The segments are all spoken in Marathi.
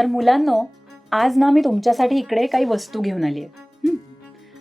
तर मुलांनो आज ना मी तुमच्यासाठी इकडे काही वस्तू घेऊन आली आहे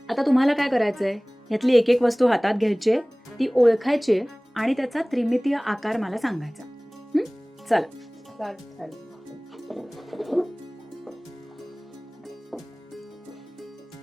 आता तुम्हाला काय करायचं आहे यातली एक एक वस्तू हातात घ्यायची आहे, ती ओळखायची आहे आणि त्याचा त्रिमितीय आकार मला सांगायचा. हं? चला.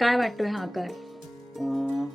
काय वाटतोय हा आकार? अं,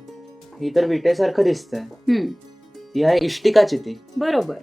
ही तर विटेसारखं दिसतंय. हं, ही आहे इष्टिकाची ती. बरोबर.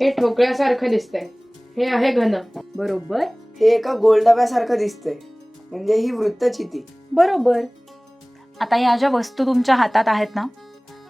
हे ठोकळ्यासारखं दिसतंय. हे आहे घन. बरोबर. हे एका गोलडब्यासारखं दिसतंय. म्हणजे ही वृत्तचिती बरोबर. आता या ज्या वस्तू तुमच्या हातात आहेत ना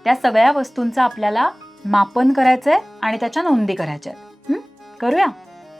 त्या सगळ्या वस्तूंचं आपल्याला मापन करायचंय आणि त्याच्या नोंदी करायच्या आहेत हं? करूया?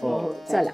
हो. चला.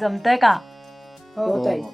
जमतंय का? हो ताई. हो.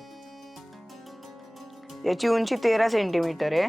याची उंची तेरा सेंटीमीटर आहे.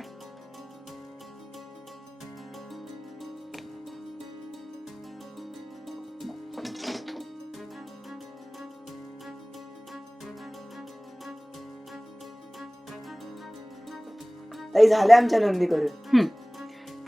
झाल्या आमच्या नोंदी करून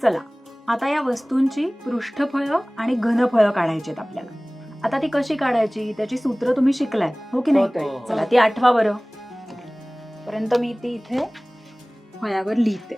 चला आता या वस्तूंची पृष्ठफळं आणि घनफळं काढायची आहेत आपल्याला. आता ती कशी काढायची? त्याची सूत्र तुम्ही शिकलाय हो की नाही. चला ती आठवा बरं. पर्यंत मी ती इथे फळ्यावर लिहिते.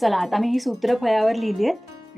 चला आता मी ही सूत्र फळ्यावर लिहिली आहेत.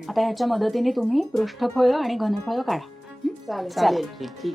आता ह्याच्या मदतीने तुम्ही पृष्ठफळ आणि घनफळ काढा. चालेल ठीक ती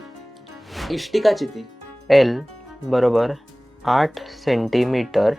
एल बरोबर आठ सेंटीमीटर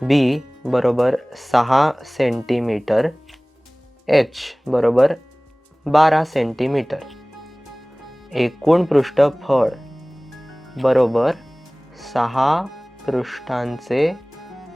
बी बरोबर सहा सेंटीमीटर एच बरोबर बारा सेंटीमीटर. एकूण पृष्ठफळ बरोबर सहा पृष्ठांचे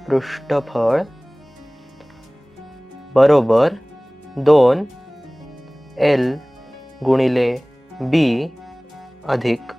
पृष्ठफळ बरोबर दोन एल गुणिले बी अधिक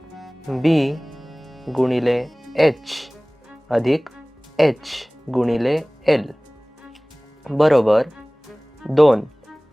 बी गुणिले एच अधिक एच गुणिले एल. बरोबर दोन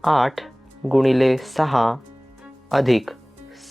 आठ गुणिले सहा अधिक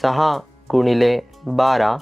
सहा गुणिले बारा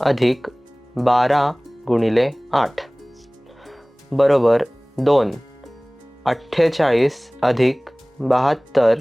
अधिक बारा गुणिले आठ. बरोबर दोन. अठ्ठेचाळीस अधिक बहात्तर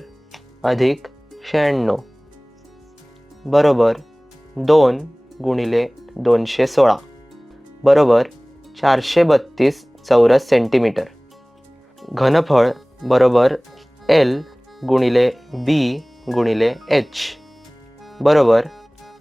अधिक शहाण्णव. बरोबर दोन गुणिले दोनशे सोळा. बरोबर चारशे बत्तीस चौरस सेंटीमीटर. घनफळ बरोबर एल गुणिले बी गुणिले एच. बरोबर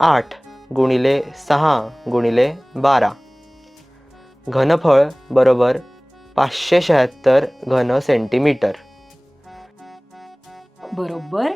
आठ गुणिले सहा गुणिले बारा. घनफळ बरोबर पाचशे शहात्तर घन सेंटीमीटर. बरोबर.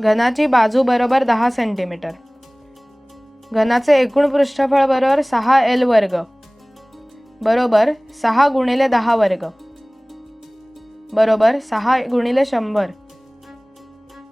घनाची बाजू बरोबर दहा सेंटीमीटर. घनाचे एकूण पृष्ठफळ बरोबर सहा एल वर्ग. बरोबर सहा गुणिले दहा वर्ग. बरोबर सहा गुणिले शंभर.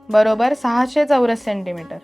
बरोबर सहाशे चौरस सेंटीमीटर.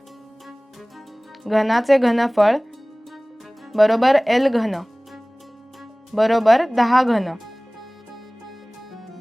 घनाचे घनफळ बरोबर एल घन. बरोबर दहा घन.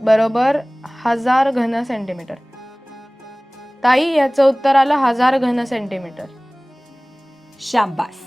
बरोबर हजार घन सेंटीमीटर ताई याचं उत्तर आलं हजार घन सेंटीमीटर शाबास.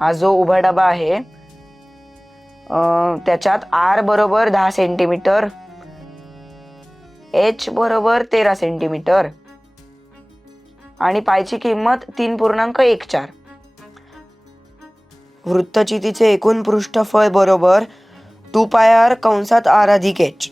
हा जो उभा डबा आहे अं, त्याच्यात आर बरोबर दहा सेंटीमीटर एच बरोबर तेरा सेंटीमीटर आणि पायची किंमत तीन पूर्णांक एक चार. वृत्तचितीचे एकूण पृष्ठफळ बरोबर टू पायर कंसात आर अधिक एच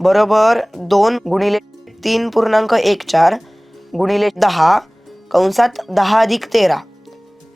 बरोबर दोन गुणिले तीन पूर्णांक एक चार गुणिले दहा कंसात दहा अधिक तेरा.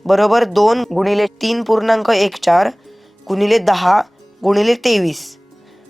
बरोबर दोन गुणिले तीन पूर्णांक एक चार गुणिले दहा गुणिले तेवीस.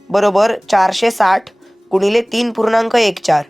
बरोबर चारशे साठ गुणिले तीन पूर्णांक एक चार.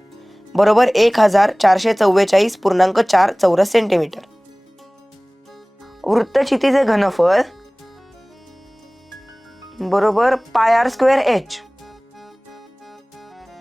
बरोबर एक हजार चारशे चव्वेचाळीस पूर्णांक चार चौरस सेंटीमीटर. वृत्तचितीचे घनफळ बरोबर पाय आर स्क्वेअर एच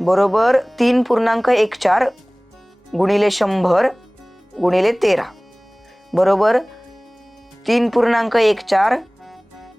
बरोबर तीन पूर्णांक एक चार गुणिले शंभर गुणिले तेरा बरोबर तीन पूर्णांक एक चार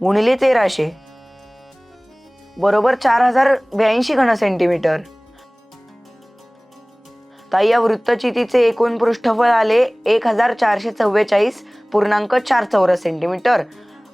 गुणिले तेराशे बरोबर चार हजार ब्याऐंशी घन सेंटीमीटर ताई या वृत्तचितीचे एकूण पृष्ठफळ आले एक हजार चारशे चव्वेचाळीस पूर्णांक चार चौरस सेंटीमीटर.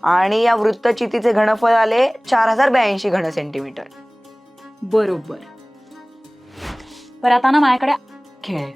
आणि या वृत्तचितीचे घनफळ आले चार हजार ब्याऐंशी घन सेंटीमीटर. बरोबर. बरं आता ना माझ्याकडे खेळ आहे.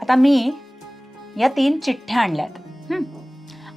आता मी या तीन चिठ्ठ्या आणल्यात. हं?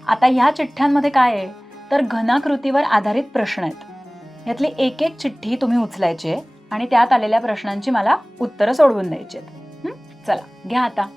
आता ह्या चिठ्ठ्यांमध्ये काय आहे? तर घनाकृतीवर आधारित प्रश्न आहेत. यातली एक एक चिठ्ठी तुम्ही उचलायची आहे. आणि त्यात आलेल्या प्रश्नांची मला उत्तरं सोडवून द्यायची आहेत. हं? चला घ्या आता.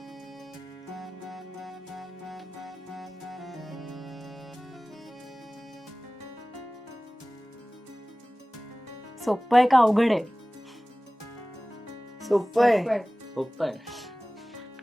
सोपं आहे का अवघड आहे? सोपं आहे. सोपं आहे.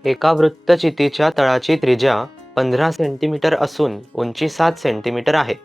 एका वृत्तचितीच्या तळाची त्रिज्या पंधरा सेंटीमीटर असून उंची सात सेंटीमीटर आहे.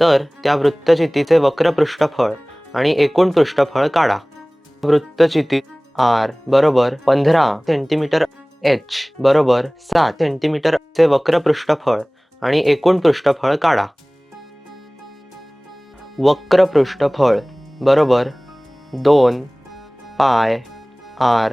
तर त्या वृत्तचितीचे वक्र पृष्ठफळ आणि एकूण पृष्ठफळ काढा. वृत्तचिती आर बरोबर पंधरा सेंटीमीटर एच बरोबर सात सेंटीमीटरचे वक्र पृष्ठफळ आणि एकूण पृष्ठफळ काढा. वक्र पृष्ठफळ बरोबर दोन पाय आर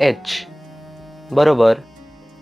एच बरोबर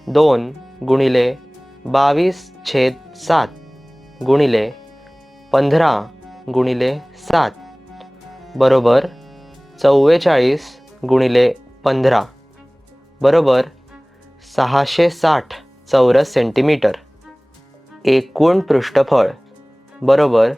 दोन गुणिले बावीस छेद सात गुणिले पंधरा गुणिले सात बरोबर चव्वेचाळीस गुणिले पंधरा. बरोबर सहाशे साठ चौरस सेंटीमीटर. एकूण पृष्ठफळ. बरोबर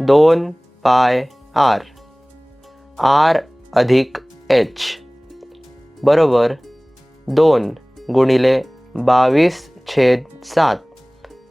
दोन पाय आर. आर अधिक एच. बरोबर दोन गुणिले बावीस छेद सात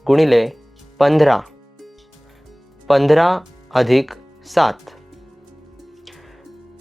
गुणिले पंधरा. पंधरा अधिक सात.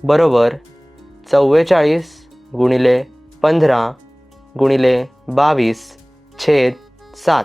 बरोबर चव्वेचाळीस गुणिले पंधरा गुणिले बावीस छेद सात.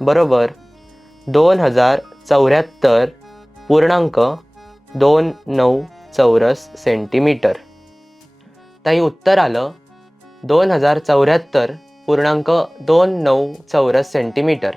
बरोबर दोन हजार चौऱ्याहत्तर पूर्णांक दोन नऊ चौरस सेंटीमीटर. ताई उत्तर आलं. दोन हजार चौऱ्याहत्तर पूर्णांक दोन नऊ चौरस सेंटीमीटर.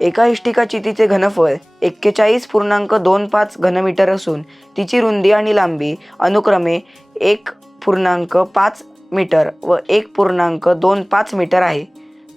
एका इष्टिका चितीचे घनफळ एक्केचाळीस पूर्णांक दोन पाच घनमीटर असून तिची रुंदी आणि लांबी अनुक्रमे एक पूर्णांक पाच मीटर व एक पूर्णांक दोन पाच मीटर आहे.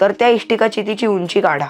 तर त्या इष्टिका चितीची उंची काढा.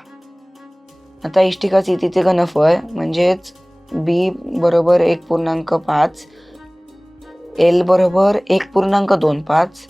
आता इष्टिका चितीचे घनफळ म्हणजेच बी बरोबर एक पूर्णांक पाच एल बरोबर एक पूर्णांक दोन पाच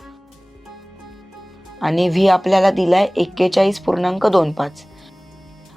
आणि व्ही आपल्याला दिला आहे एक्केचाळीस पूर्णांक दोन पाच.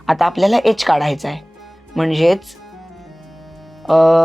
आता आपल्याला एच काढायचा आहे. म्हणजेच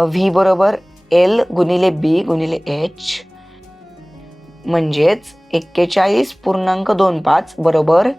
व्ही बरोबर एल गुणिले बी गुणिले एच म्हणजेच एक्केचाळीस पूर्णांक दोन पाच बरोबर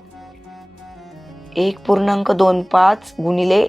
एक पूर्णांक दोन पाच गुणिले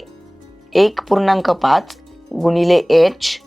एक पूर्णांक पाच गुणिले एच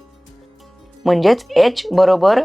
म्हणजेच एच बरोबर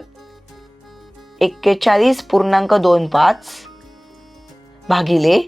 एक्केचाळीस पूर्णांक दोन पाच भागिले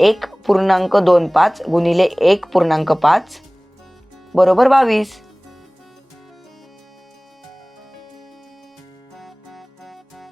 एक पूर्णांक दोन पाच गुणिले एक पूर्णांक पाच. बरोबर बावीस.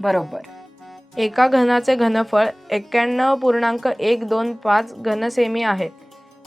बरोबर. एका घनाचे घनफळ एक्क्याण्णव पूर्णांक एक दोन पाच घनसेमी आहे.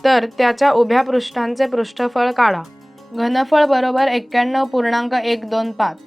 तर त्याच्या उभ्या पृष्ठांचे पृष्ठफळ काढा. घनफळ बरोबर एक्क्याण्णव पूर्णांक एक दोन पाच.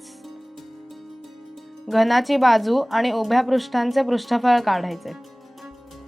घनाची बाजू आणि उभ्या पृष्ठांचे पृष्ठफळ काढायचे.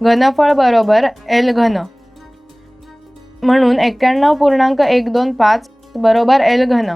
घनफळ बरोबर एल घन. म्हणून एक्क्याण्णव पूर्णांक एक दोन पाच बरोबर एल घन.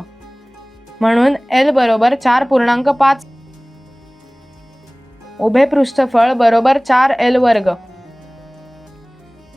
म्हणून एल बरोबर चार पूर्णांक पाच. उभे पृष्ठफळ बरोबर चार एल वर्ग.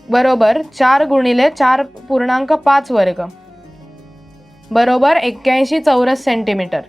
बरोबर चार गुणिले चार पूर्णांक पाच वर्ग. बरोबर एक्क्याऐंशी चौरस सेंटीमीटर.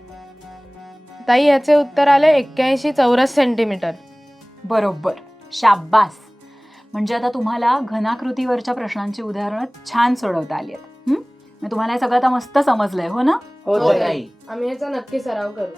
ताई याचे उत्तर आले एक्क्याऐंशी चौरस सेंटीमीटर. बरोबर. शाब्बास म्हणजे आता तुम्हाला घनाकृतीवरच्या प्रश्नांची उदाहरणं छान सोडवता आली आहेत. हं? तुम्हाला हे सगळं आता मस्त समजलंय हो ना? हो ताई. आम्ही याचा नक्की सराव करू.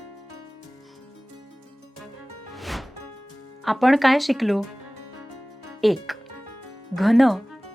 आपण काय शिकलो? एक घन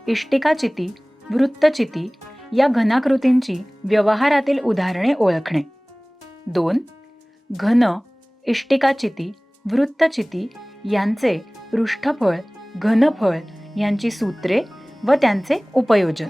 इष्टिकाचिती वृत्तचिती या घनाकृतींची व्यवहारातील उदाहरणे ओळखणे. दोन घन इष्टिकाचिती वृत्तचिती यांचे पृष्ठफळ घनफळ यांची सूत्रे व त्यांचे उपयोजन.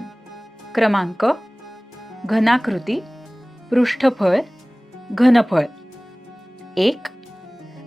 क्रमांक घनाकृती पृष्ठफळ घनफळ. एक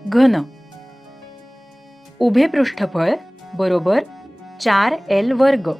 घन. उभे पृष्ठफळ बरोबर चार एल वर्ग.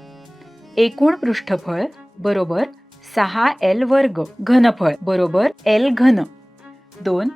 एकूण पृष्ठफळ बरोबर सहा एल वर्ग. घनफळ बरोबर एल घन. दोन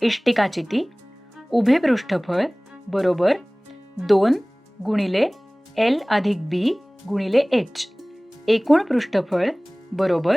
इष्टिकाचिती उभे पृष्ठफळ बरोबर दोन गुणिले एल अधिक बी गुणिले एच एकूण पृष्ठफळ बरोबर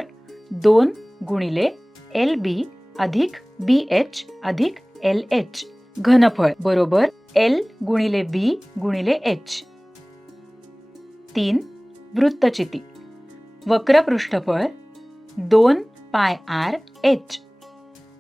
दोन गुणिले एल बी अधिक बी एच अधिक एल एच घनफळ बरोबर एल गुणिले बी गुणिले एच तीन वृत्तचिती. वक्र पृष्ठफळ दोन पाय आर एच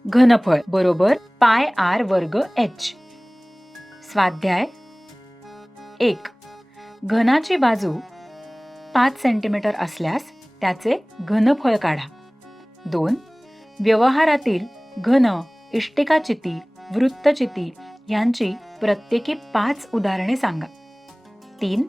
घनफळ बरोबर पाय आर वर्ग एच स्वाध्याय एक. घनाची बाजू पाच सेंटीमीटर असल्यास त्याचे घनफळ काढा. दोन. व्यवहारातील घन इष्टिकाचिती वृत्तचिती यांची प्रत्येकी पाच उदाहरणे सांगा. तीन.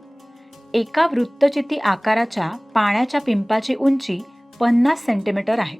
एका वृत्तचिती आकाराच्या पाण्याच्या पिंपाची उंची पन्नास सेंटीमीटर आहे.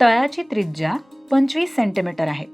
तळाची त्रिज्या पंचवीस सेंटीमीटर आहे.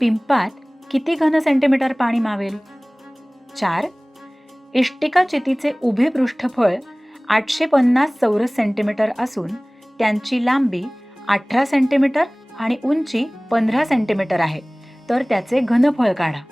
पिंपात किती घन सेंटीमीटर पाणी मावेल? चार. इष्टिका चितीचे उभे पृष्ठफळ आठशे पन्नास चौरस सेंटीमीटर असून त्यांची लांबी अठरा सेंटीमीटर आणि उंची पंधरा सेंटीमीटर आहे. तर त्याचे घनफळ काढा.